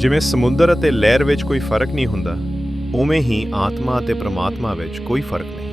ਜਿਵੇਂ ਸਮੁੰਦਰ ਅਤੇ ਲਹਿਰ ਵਿੱਚ ਕੋਈ ਫ਼ਰਕ ਨਹੀਂ ਹੁੰਦਾ, ਉਵੇਂ ਹੀ ਆਤਮਾ ਅਤੇ ਪ੍ਰਮਾਤਮਾ ਵਿੱਚ ਕੋਈ ਫ਼ਰਕ ਨਹੀਂ।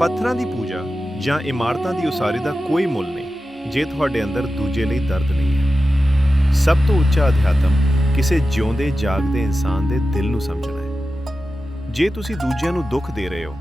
ਪੱਥਰਾਂ ਦੀ ਪੂਜਾ ਜਾਂ ਇਮਾਰਤਾਂ ਦੀ ਉਸਾਰੀ ਦਾ ਕੋਈ ਮੁੱਲ ਨਹੀਂ। ਜੇ ਤੁਹਾਡੇ ਅੰਦਰ ਦੂਜੇ ਲਈ ਦਰਦ ਨਹੀਂ ਹੈ। ਸਭ ਤੋਂ ਉੱਚਾ ਅਧਿਆਤਮ ਕਿਸੇ ਜਿਉਂਦੇ, ਜਾਗਦੇ ਇਨਸਾਨ ਦੇ ਦਿਲ ਨੂੰ ਸਮਝਣਾ ਹੈ। ਜੇ ਤੁਸੀਂ ਦੂਜਿਆਂ ਨੂੰ ਦੁੱਖ ਦੇ ਰਹੇ ਹੋ,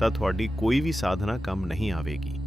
ਤਾਂ ਤੁਹਾਡੀ ਕੋਈ ਵੀ ਸਾਧਨਾ ਕੰਮ ਨਹੀਂ ਆਵੇਗੀ।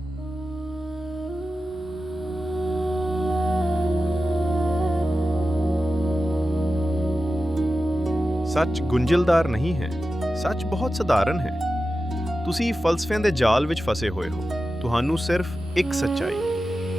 ਸੱਚ ਗੁੰਝਲਦਾਰ ਨਹੀਂ ਹੈ, ਸੱਚ ਬਹੁਤ ਸਧਾਰਨ ਹੈ। ਤੁਸੀਂ ਫਲਸਫਿਆਂ ਦੇ ਜਾਲ ਵਿੱਚ ਫਸੇ ਹੋਏ ਹੋ। ਤੁਹਾਨੂੰ ਸਿਰਫ ਇੱਕ ਸੱਚਾਈ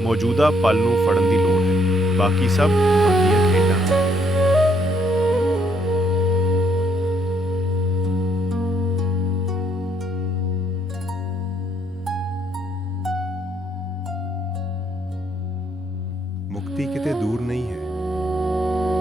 ਮੌਜੂਦਾ ਪਲ ਨੂੰ ਫੜਨ ਦੀ ਲੋੜ ਹੈ। ਬਾਕੀ ਸਭ ਮਨ ਖੇਡਾਂ। ਮੁਕਤੀ ਕਿਤੇ ਦੂਰ ਨਹੀਂ ਹੈ।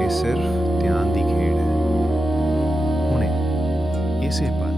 ਇਹ ਸਿਰਫ ਧਿਆਨ ਦੀ ਖੇਡ ਹੈ। ਹੁਣੇ ਇਸੇ ਪਲ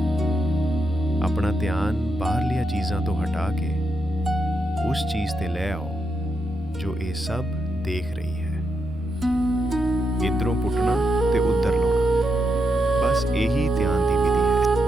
ਆਪਣਾ ਧਿਆਨ ਬਾਹਰਲੀਆਂ ਚੀਜ਼ਾਂ ਤੋਂ ਹਟਾ ਕੇ ਉਸ ਚੀਜ਼ ਤੇ ਲੈ ਆਓ। ਜੋ ਇਹ ਸਭ ਦੇਖ ਰਹੀ ਹੈ। ਇਧਰੋਂ ਪੁੱਟਣਾ ਤੇ ਉੱਧਰ ਲਾਉਣਾ। ਬਸ ਇਹੀ ਧਿਆਨ ਦੀ ਵਿਧੀ ਹੈ।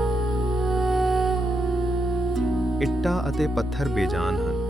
ਇੱਟਾਂ ਅਤੇ ਪੱਥਰ ਬੇਜਾਨ ਹਨ।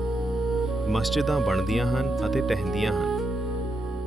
ਮਸਜਿਦਾਂ ਬਣਦੀਆਂ ਹਨ ਅਤੇ ਟਹਿੰਦੀਆਂ ਹਨ।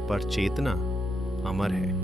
ਪਰ ਚੇਤਨਾ ਅਮਰ ਹੈ।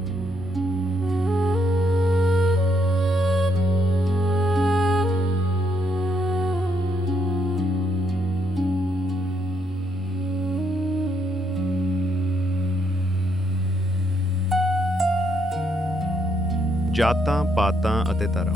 ਜਾਤਾਂ, ਪਾਤਾਂ ਅਤੇ ਧਰਮ।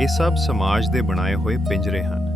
ਇਹ ਸਭ ਸਮਾਜ ਦੇ ਬਣਾਏ ਹੋਏ ਪਿੰਜਰੇ ਹਨ।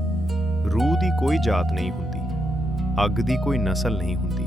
ਰੂਹ ਦੀ ਕੋਈ ਜਾਤ ਨਹੀਂ ਹੁੰਦੀ, ਅੱਗ ਦੀ ਕੋਈ ਨਸਲ ਨਹੀਂ ਹੁੰਦੀ।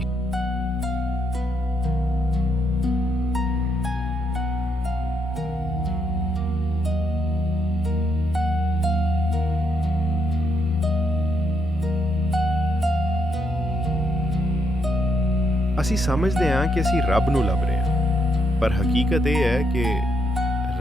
ਅਸੀਂ ਸਮਝਦੇ ਹਾਂ ਕਿ ਅਸੀਂ ਰੱਬ ਨੂੰ ਲੱਭ ਰਹੇ ਹਾਂ, ਪਰ ਹਕੀਕਤ ਇਹ ਹੈ ਕਿ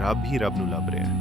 ਰੱਬ ਹੀ ਰੱਬ ਨੂੰ ਲੱਭ ਰਿਹਾ ਹੈ।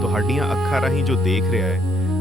ਤੁਹਾਡੀਆਂ ਅੱਖਾਂ ਰਾਹੀਂ ਜੋ ਦੇਖ ਰਿਹਾ ਹੈ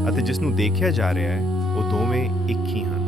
ਅਤੇ ਜਿਸ ਨੂੰ ਦੇਖਿਆ ਜਾ ਰਿਹਾ ਹੈ, ਉਹ ਦੋਵੇਂ ਇੱਕ ਹੀ ਹਨ।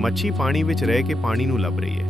ਮੱਛੀ ਪਾਣੀ ਵਿੱਚ ਰਹਿ ਕੇ ਪਾਣੀ ਨੂੰ ਲੱਭ ਰਹੀ ਹੈ।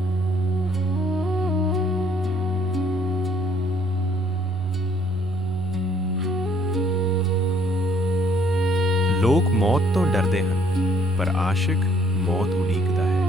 ਲੋਕ ਮੌਤ ਤੋਂ ਡਰਦੇ ਹਨ, ਪਰ ਆਸ਼ਿਕ ਮੌਤ ਉਡੀਕਦਾ ਹੈ।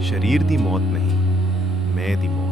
ਸਰੀਰ ਦੀ ਮੌਤ ਨਹੀਂ, ਮੈਂ ਦੀ ਮੌਤ।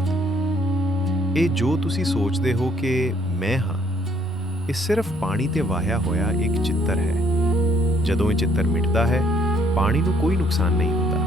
ਇਹ ਜੋ ਤੁਸੀਂ ਸੋਚਦੇ ਹੋ ਕਿ ਮੈਂ ਹਾਂ, ਇਹ ਸਿਰਫ ਪਾਣੀ ਤੇ ਵਾਹਿਆ ਹੋਇਆ ਇੱਕ ਚਿੱਤਰ ਹੈ। ਜਦੋਂ ਇਹ ਚਿੱਤਰ ਮਿਟਦਾ ਹੈ, ਪਾਣੀ ਨੂੰ ਕੋਈ ਨੁਕਸਾਨ ਨਹੀਂ ਹੁੰਦਾ।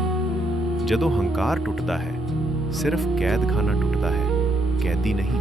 ਜਦੋਂ ਹੰਕਾਰ ਟੁੱਟਦਾ ਹੈ, ਸਿਰਫ ਕੈਦਖਾਨਾ ਟੁੱਟਦਾ ਹੈ, ਕੈਦੀ ਨਹੀਂ।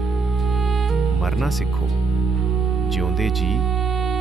ਮਰਨਾ ਸਿੱਖੋ। ਜਿਉਂਦੇ ਜੀ,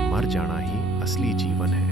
ਮਰ ਜਾਣਾ ਹੀ ਅਸਲੀ ਜੀਵਨ ਹੈ।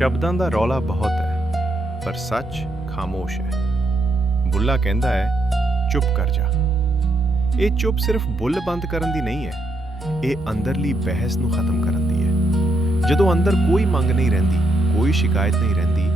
ਸ਼ਬਦਾਂ ਦਾ ਰੌਲਾ ਬਹੁਤ ਹੈ, ਪਰ ਸੱਚ ਖਾਮੋਸ਼ ਹੈ। ਬੁੱਲਾ ਕਹਿੰਦਾ ਹੈ, ਚੁੱਪ ਕਰ ਜਾ। ਇਹ ਚੁੱਪ ਸਿਰਫ ਬੁੱਲ ਬੰਦ ਕਰਨ ਦੀ ਨਹੀਂ ਹੈ, ਇਹ ਅੰਦਰਲੀ ਬਹਿਸ ਨੂੰ ਖਤਮ ਕਰਨ ਦੀ ਹੈ। ਜਦੋਂ ਅੰਦਰ ਕੋਈ ਮੰਗ ਨਹੀਂ ਰਹਿੰਦੀ, ਕੋਈ ਸ਼ਿਕਾਇਤ ਨਹੀਂ ਰਹਿੰਦੀ,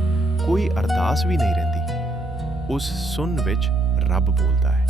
ਕੋਈ ਅਰਦਾਸ ਵੀ ਨਹੀਂ ਰਹਿੰਦੀ, ਉਸ ਸੁਣ ਵਿੱਚ ਰੱਬ ਬੋਲਦਾ ਹੈ।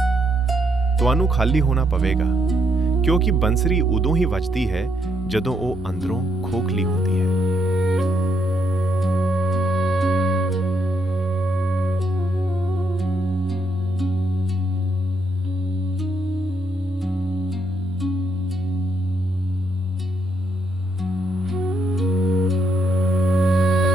ਤੁਹਾਨੂੰ ਖਾਲੀ ਹੋਣਾ ਪਵੇਗਾ, ਕਿਉਂਕਿ ਬੰਸਰੀ ਉਦੋਂ ਹੀ ਵੱਜਦੀ ਹੈ ਜਦੋਂ ਉਹ ਅੰਦਰੋਂ ਖੋਖਲੀ ਹੁੰਦੀ ਹੈ।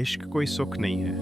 ਇਸ਼ਕ ਕੋਈ ਸੁੱਖ ਨਹੀਂ ਹੈ,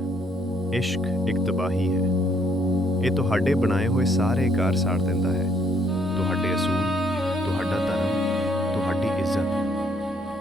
ਇਸ਼ਕ ਇੱਕ ਤਬਾਹੀ ਹੈ। ਇਹ ਤੁਹਾਡੇ ਬਣਾਏ ਹੋਏ ਸਾਰੇ ਕਾਰ ਸਾੜ ਦਿੰਦਾ ਹੈ। ਤੁਹਾਡੇ ਅਸੂਲ, ਤੁਹਾਡਾ ਧਰਮ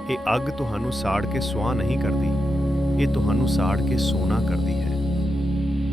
ਇਹ ਅੱਗ ਤੁਹਾਨੂੰ ਸਾੜ ਕੇ ਸੁਆਹ ਨਹੀਂ ਕਰਦੀ, ਇਹ ਤੁਹਾਨੂੰ ਸਾੜ ਕੇ ਸੋਨਾ ਕਰਦੀ ਹੈ।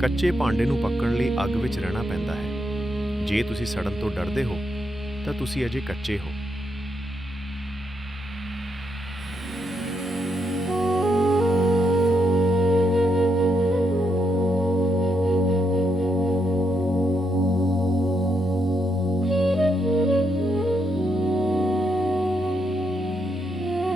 ਕੱਚੇ ਭਾਂਡੇ ਨੂੰ ਪੱਕਣ ਲਈ ਅੱਗ ਵਿੱਚ ਰਹਿਣਾ ਪੈਂਦਾ ਹੈ। ਜੇ ਤੁਸੀਂ ਸੜਨ ਤੋਂ ਡਰਦੇ ਹੋ, ਤਾਂ ਤੁਸੀਂ ਅਜੇ ਕੱਚੇ ਹੋ।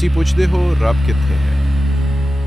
ਤੁਸੀਂ ਪੁੱਛਦੇ ਹੋ, ਰੱਬ ਕਿੱਥੇ ਹੈ?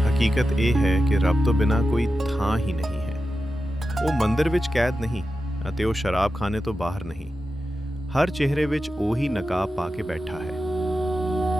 ਹਕੀਕਤ ਇਹ ਹੈ ਕਿ ਰੱਬ ਤੋਂ ਬਿਨਾ ਕੋਈ ਥਾਂ ਹੀ ਨਹੀਂ ਹੈ। ਉਹ ਮੰਦਰ ਵਿੱਚ ਕੈਦ ਨਹੀਂ ਅਤੇ ਉਹ ਸ਼ਰਾਬਖਾਨੇ ਤੋਂ ਬਾਹਰ ਨਹੀਂ। ਹਰ ਚਿਹਰੇ ਵਿੱਚ ਉਹੀ ਨਕਾਬ ਪਾ ਕੇ ਬੈਠਾ ਹੈ।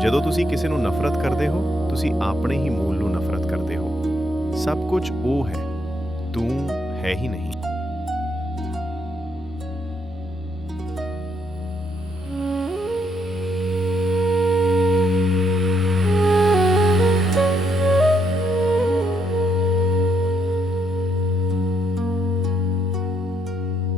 ਜਦੋਂ ਤੁਸੀਂ ਕਿਸੇ ਨੂੰ ਨਫ਼ਰਤ ਕਰਦੇ ਹੋ, ਤੁਸੀਂ ਆਪਣੇ ਹੀ ਮੂਲ ਨੂੰ ਨਫ਼ਰਤ ਕਰਦੇ ਹੋ। ਸਭ ਕੁਝ ਉਹ ਹੈ, ਤੂੰ ਹੈ ਹੀ ਨਹੀਂ।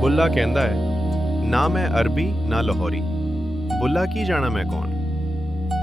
ਬੁੱਲਾ ਕਹਿੰਦਾ ਹੈ, ਨਾ ਮੈਂ ਅਰਬੀ, ਨਾ ਲਾਹੌਰੀ। ਬੁੱਲਾ ਕੀ ਜਾਣਾ ਮੈਂ ਕੌਣ?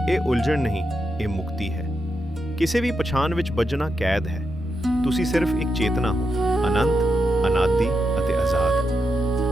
ਇਹ ਉਲਝਣ ਨਹੀਂ, ਇਹ ਮੁਕਤੀ ਹੈ। ਕਿਸੇ ਵੀ ਪਛਾਣ ਵਿੱਚ ਵੱਜਣਾ ਕੈਦ ਹੈ। ਤੁਸੀਂ ਸਿਰਫ ਇੱਕ ਚੇਤਨਾ ਹੋ, ਅਨੰਤ, ਅਨਾਦੀ ਅਤੇ ਆਜ਼ਾਦ।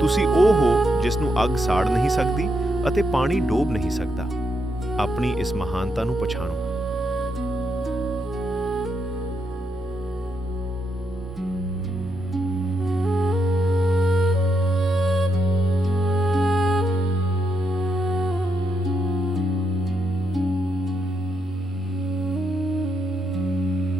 ਤੁਸੀਂ ਉਹ ਹੋ ਜਿਸ ਨੂੰ ਅੱਗ ਸਾੜ ਨਹੀਂ ਸਕਦੀ ਅਤੇ ਪਾਣੀ ਡੋਬ ਨਹੀਂ ਸਕਦਾ। ਆਪਣੀ ਇਸ ਮਹਾਨਤਾ ਨੂੰ ਪਛਾਣੋ।